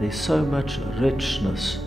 There's so much richness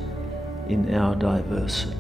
in our diversity.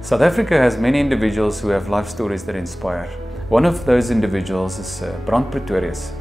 South Africa has many individuals who have life stories that inspire. One of those individuals is uh, Brand Pretorius.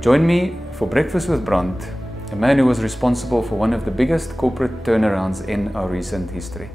Join me for Breakfast with Brand, a man who was responsible for one of the biggest corporate turnarounds in our recent history.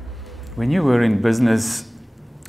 When you were in business,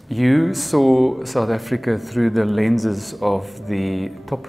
you saw South Africa through the lenses of the top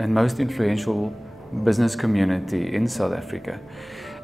and most influential business community in South Africa.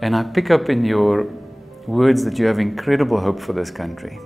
And I pick up in your words that you have incredible hope for this country.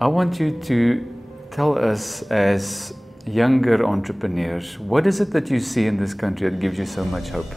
I want you to tell us as younger entrepreneurs, what is it that you see in this country that gives you so much hope?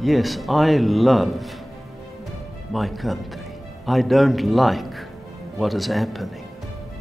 Yes, I love my country. I don't like what is happening,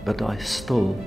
but I still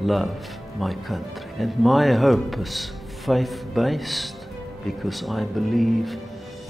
love my country. And my hope is faith based because I believe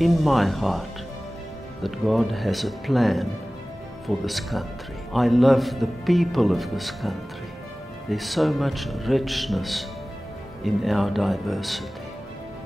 in my heart that God has a plan for this country. I love the people of this country. There's so much richness in our diversity.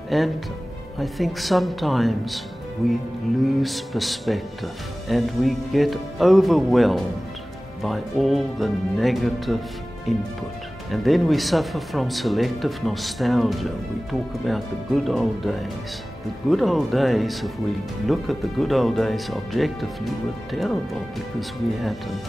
And I think sometimes we lose perspective and we get overwhelmed by all the negative input. And then we suffer from selective nostalgia. We talk about the good old days. The good old days, if we look at the good old days objectively, were terrible because we had an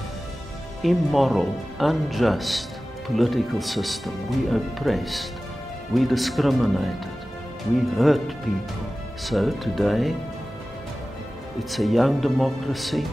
immoral, unjust political system. We oppressed, we discriminated, we hurt people. So today, it's a young democracy,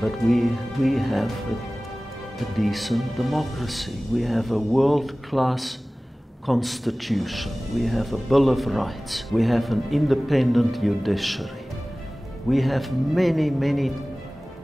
but we, we have a, a decent democracy. We have a world-class constitution. We have a Bill of Rights. We have an independent judiciary. We have many, many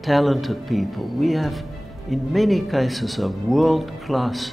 talented people. We have, in many cases, a world-class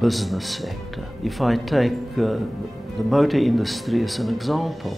business sector. If I take uh, the motor industry as an example,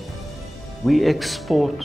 we export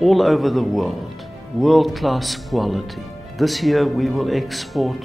all over the world, world-class quality. This year we will export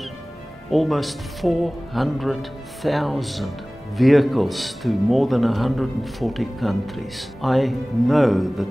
almost 400,000 vehicles to more than 140 countries. I know that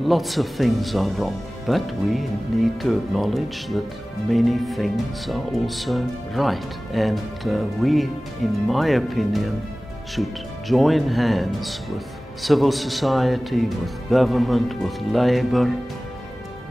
lots of things are wrong, but we need to acknowledge that many things are also right. And uh, we, in my opinion, should join hands with civil society, with government, with labor.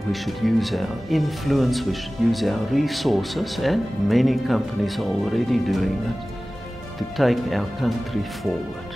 We should use our influence, we should use our resources, and many companies are already doing it, to take our country forward.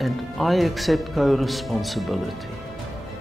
And I accept co-responsibility,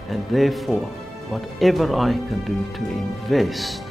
and therefore, whatever I can do to invest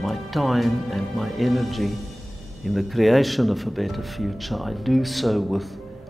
my time and my energy in the creation of a better future, I do so with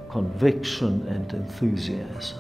conviction and enthusiasm.